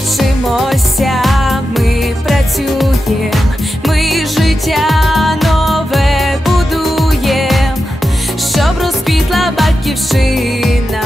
вчимося, ми працюємо, ми життя нове будуємо, щоб розквітла батьківщина,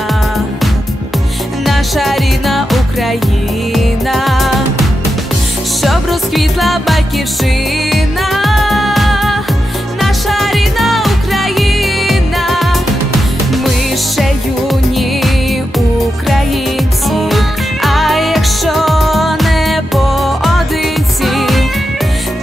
наша рідна Україна, щоб розквітла батьківщина.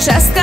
Just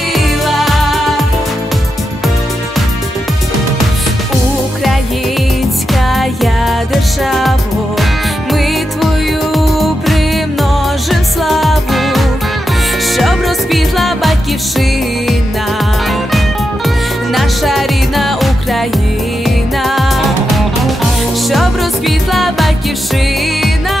світла батьківщина,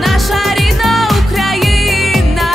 наша рідна Україна,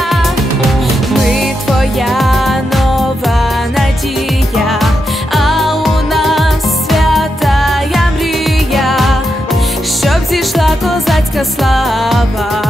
ми твоя нова надія, а у нас святая мрія, щоб зійшла козацька слава,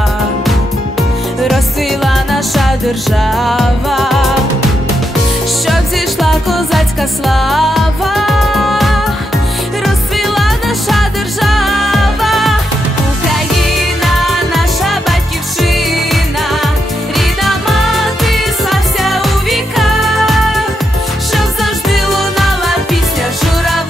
розсила наша держава, щоб зійшла козацька слава.